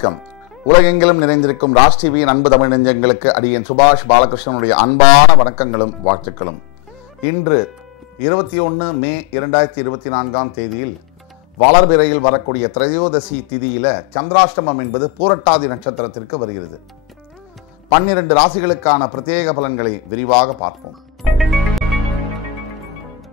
வணக்கம். உலகெங்கிலும் நிறைந்திருக்கும் ராஜ் டிவியின் அன்பு தமிழ் நெஞ்சங்களுக்கு அடியேன் சுபாஷ் பாலகிருஷ்ணனுடைய அன்பான வணக்கங்களும் வாழ்த்துக்களும். இன்று இருபத்தி ஒன்று மே இரண்டாயிரத்தி இருபத்தி நான்காம் தேதியில் வளர்பிறையில் வரக்கூடிய திரையோதசி திதியில சந்திராஷ்டமம் என்பது பூரட்டாதி நட்சத்திரத்திற்கு வருகிறது. பன்னிரண்டு ராசிகளுக்கான பிரத்யேக பலன்களை விரிவாக பார்ப்போம்.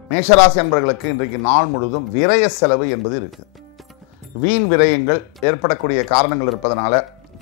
மேஷராசி அன்பர்களுக்கு இன்றைக்கு நாள் முழுவதும் விரய செலவு என்பது இருக்குது வீண் விரயங்கள் ஏற்படக்கூடிய காரணங்கள் இருப்பதனால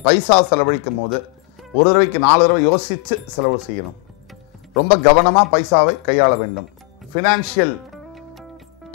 பைசா செலவழிக்கும் போது ஒரு தடவைக்கு நாலு தடவை யோசித்து செலவு செய்யணும். ரொம்ப கவனமாக பைசாவை கையாள வேண்டும். ஃபினான்ஷியல்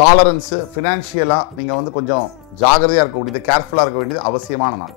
டாலரன்ஸு ஃபினான்ஷியலாக நீங்கள் வந்து கொஞ்சம் ஜாகிரதையாக இருக்க வேண்டியது கேர்ஃபுல்லாக இருக்க வேண்டியது அவசியமான நாள்.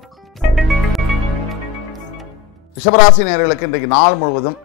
ரிஷபராசி நேர்களுக்கு இன்றைக்கு நாள் முழுவதும்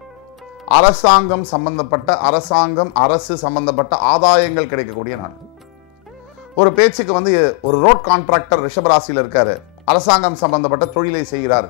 அரசாங்கம் சம்பந்தப்பட்ட அரசாங்கம் அரசு சம்பந்தப்பட்ட ஆதாயங்கள் கிடைக்கக்கூடிய நாள். ஒரு பேச்சுக்கு வந்து ஒரு ரோட் கான்ட்ராக்டர் ரிஷபராசியில் இருக்கார். அரசாங்கம் சம்பந்தப்பட்ட தொழிலை செய்கிறார்.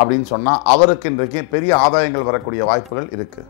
அப்படின்னு சொன்னால் அவருக்கு இன்றைக்கு பெரிய ஆதாயங்கள் வரக்கூடிய வாய்ப்புகள் இருக்கு.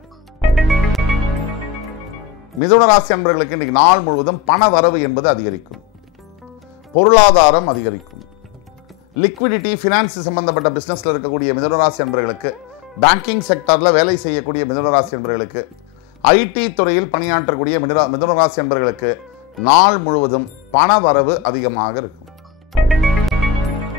மிதுன ராசி அன்பர்களுக்கு இன்றைக்கு நாள் முழுவதும் பண வரவு என்பது அதிகரிக்கும். பொருளாதாரம் அதிகரிக்கும். லிக்விடிட்டி ஃபினான்ஸ் சம்பந்தப்பட்ட பிஸ்னஸில் இருக்கக்கூடிய மிதுனராசி அன்பர்களுக்கு பேங்கிங் செக்டரில் வேலை செய்யக்கூடிய மிதுனராசி அன்பர்களுக்கு ஐடி துறையில் பணியாற்றக்கூடிய மிதுன மிதுனராசி அன்பர்களுக்கு நாள் முழுவதும் பண வரவு அதிகமாக இருக்கும்.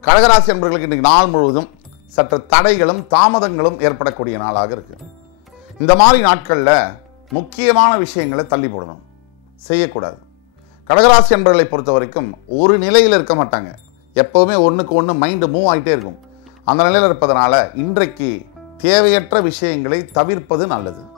கடகராசி அன்பர்களுக்கு இன்றைக்கு நாள் முழுவதும் சற்று தடைகளும் தாமதங்களும் ஏற்படக்கூடிய நாளாக இருக்கு. இந்த மாதிரி நாட்களில் முக்கியமான விஷயங்களை தள்ளி போடணும். செய்யக்கூடாது. கடகராசி அன்பர்களை பொறுத்த வரைக்கும் ஒரு நிலையில் இருக்க மாட்டாங்க. எப்போவுமே ஒன்றுக்கு ஒன்று மைண்டு மூவ் ஆகிட்டே இருக்கும். அந்த நிலையில் இருப்பதனால இன்றைக்கு தேவையற்ற விஷயங்களை தவிர்ப்பது நல்லது.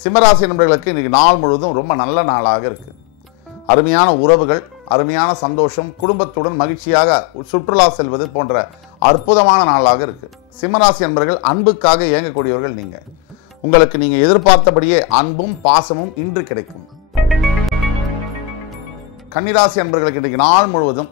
சிம்மராசி நண்பர்களுக்கு இன்றைக்கி நாள் முழுவதும் ரொம்ப நல்ல நாளாக இருக்கு. அருமையான உறவுகள் அருமையான சந்தோஷம் குடும்பத்துடன் மகிழ்ச்சியாக சுற்றுலா செல்வது போன்ற அற்புதமான நாளாக இருக்கு. சிம்மராசி நண்பர்கள் அன்புக்காக இயங்கக்கூடியவர்கள் நீங்க. உங்களுக்கு நீங்க எதிர்பார்த்தபடியே அன்பும் பாசமும் இன்று கிடைக்கும். கன்னிராசி அன்பர்களுக்கு இன்றைக்கு நாள் முழுவதும்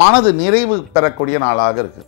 மனது நிறைவு பெறக்கூடிய நாளாக இருக்கு.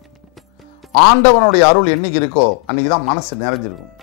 ஆண்டவனுடைய அருள் என்னைக்கு இருக்கோ அன்றைக்கி தான் மனசு நிறைஞ்சிருக்கும்.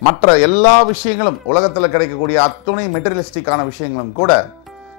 மற்ற எல்லா விஷயங்களும் உலகத்தில் கிடைக்கக்கூடிய அத்துணை மெட்டீரியலிஸ்டிக்கான விஷயங்களும் கூட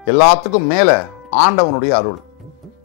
எல்லாத்துக்கும் மேலே ஆண்டவனுடைய அருள்.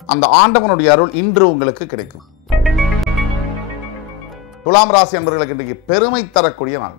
அந்த ஆண்டவனுடைய அருள் இன்று உங்களுக்கு கிடைக்கும். துலாம் ராசி என்பவர்களுக்கு இன்றைக்கு பெருமை தரக்கூடிய நாள்.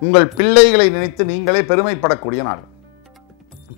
உங்கள் பிள்ளைகளை நினைத்து நீங்களே பெருமைப்படக்கூடிய நாள்.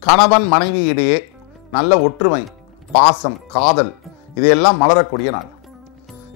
கணவன் மனைவி இடையே நல்ல ஒற்றுமை பாசம் காதல் இதையெல்லாம் மலரக்கூடிய நாள்.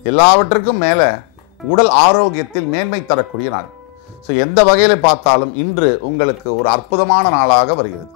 எல்லாவற்றுக்கும் மேலே உடல் ஆரோக்கியத்தில் மேன்மை தரக்கூடிய நாள். ஸோ எந்த வகையில் பார்த்தாலும் இன்று உங்களுக்கு ஒரு அற்புதமான நாளாக வருகிறது.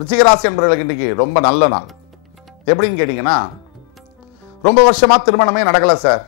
ரிச்சிகராசி என்பவர்களுக்கு இன்றைக்கி ரொம்ப நல்ல நாள். எப்படின்னு கேட்டிங்கன்னா ரொம்ப வருஷமாக திருமணமே நடக்கலை சார்.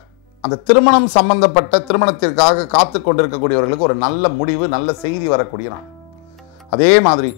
அந்த திருமணம் சம்பந்தப்பட்ட திருமணத்திற்காக காத்து கொண்டிருக்கக்கூடியவர்களுக்கு ஒரு நல்ல முடிவு நல்ல செய்தி வரக்கூடிய நாள். அதே மாதிரி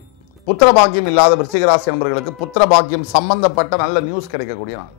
புத்திர பாக்கியம் இல்லாத விருச்சிகராசி நண்பர்களுக்கு புத்திர பாக்கியம் சம்பந்தப்பட்ட நல்ல நியூஸ் கிடைக்கக்கூடிய நாள்.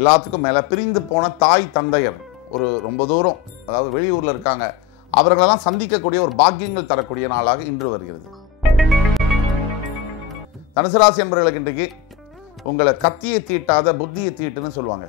எல்லாத்துக்கும் மேலே பிரிந்து போன தாய் தந்தையர். ஒரு ரொம்ப தூரம் அதாவது வெளியூரில் இருக்காங்க அவர்களெல்லாம் சந்திக்கக்கூடிய ஒரு பாக்கியங்கள் தரக்கூடிய நாளாக இன்று வருகிறது. தனுசு ராசி என்பவர்களுக்கு இன்றைக்கு உங்களை கத்தியை தீட்டாத புத்தியை தீட்டுன்னு சொல்லுவாங்க.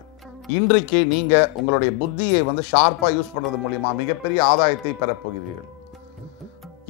இன்றைக்கு நீங்கள் உங்களுடைய புத்தியை வந்து ஷார்ப்பாக யூஸ் பண்ணுறது மூலிமா மிகப்பெரிய ஆதாயத்தை பெறப்போகிறீர்கள்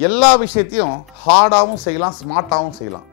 எல்லா விஷயத்தையும் ஹார்டாகவும் செய்யலாம் ஸ்மார்ட்டாகவும் செய்யலாம்.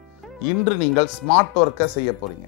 இன்று நீங்கள் ஸ்மார்ட் ஒர்க்கை செய்ய போறீங்க.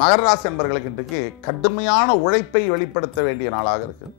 மகர ராசி என்பர்களுக்கு இன்றைக்கு கடுமையான உழைப்பை வெளிப்படுத்த வேண்டிய நாளாக இருக்கு.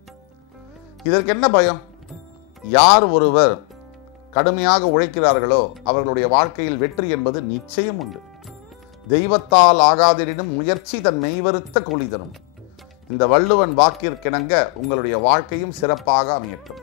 இதற்கு என்ன பயம்? யார் ஒருவர் கடுமையாக உழைக்கிறார்களோ அவர்களுடைய வாழ்க்கையில் வெற்றி என்பது நிச்சயம் உண்டு. தெய்வத்தால் ஆகாதினும் முயற்சி தன் மெய்வருத்த கூலி தரும். இந்த வள்ளுவன் வாக்கிற்கிணங்க உங்களுடைய வாழ்க்கையும் சிறப்பாக அமையட்டும்.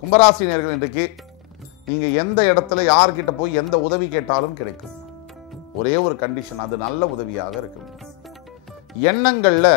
கும்பராசினியர்கள் இன்றைக்கு நீங்கள் எந்த இடத்துல யார்கிட்ட போய் எந்த உதவி கேட்டாலும் கிடைக்கும். ஒரே ஒரு கண்டிஷன் அது நல்ல உதவியாக இருக்கும் எண்ணங்களில்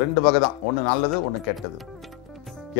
ரெண்டு வகை தான். ஒன்று நல்லது ஒன்று கெட்டது.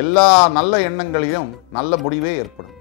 எல்லா நல்ல எண்ணங்களையும் நல்ல முடிவே ஏற்படும்.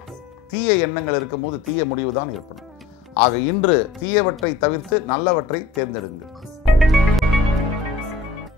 தீய எண்ணங்கள் இருக்கும்போது தீய முடிவு தான் ஏற்படும். ஆக இன்று தீயவற்றை தவிர்த்து நல்லவற்றை தேர்ந்தெடுங்கள்.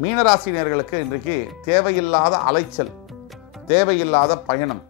மீனராசினியர்களுக்கு இன்றைக்கு தேவையில்லாத அலைச்சல் தேவையில்லாத பயணம்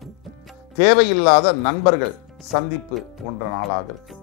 தேவையில்லாத நண்பர்கள் சந்திப்பு போன்ற நாளாக இருக்குது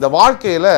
இந்த வாழ்க்கையில்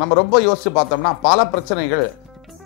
நம்ம ரொம்ப யோசிச்சு பார்த்தோம்னா பல பிரச்சனைகள்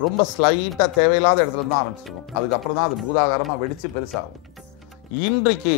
ரொம்ப ஸ்லைட்டாக தேவையில்லாத இடத்துல தான் ஆரம்பிச்சிருக்கும். அதுக்கப்புறம் தான் அது பூதாகாரமாக வெடித்து பெருசாகும். இன்றைக்கு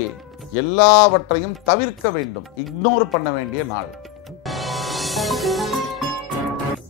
எல்லாவற்றையும் தவிர்க்க வேண்டும். இக்னோர் பண்ண வேண்டிய நாள்.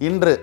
இன்று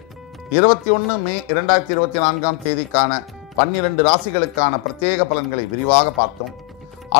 இருபத்தி ஒன்று மே இரண்டாயிரத்தி இருபத்தி நான்காம் தேதிக்கான பன்னிரண்டு ராசிகளுக்கான பிரத்யேக பலன்களை விரிவாக பார்த்தோம்.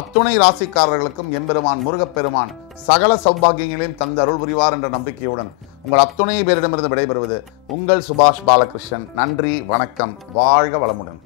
அத்துணை ராசிக்காரர்களுக்கும் எம்பெருமான் முருகப்பெருமான் சகல சௌபாகியங்களையும் தந்து அருள் புரிவார் என்ற நம்பிக்கையுடன் உங்கள் அத்துணை பேரிடமிருந்து விடைபெறுவது உங்கள் சுபாஷ் பாலகிருஷ்ணன். நன்றி வணக்கம் வாழ்க வளமுடன்.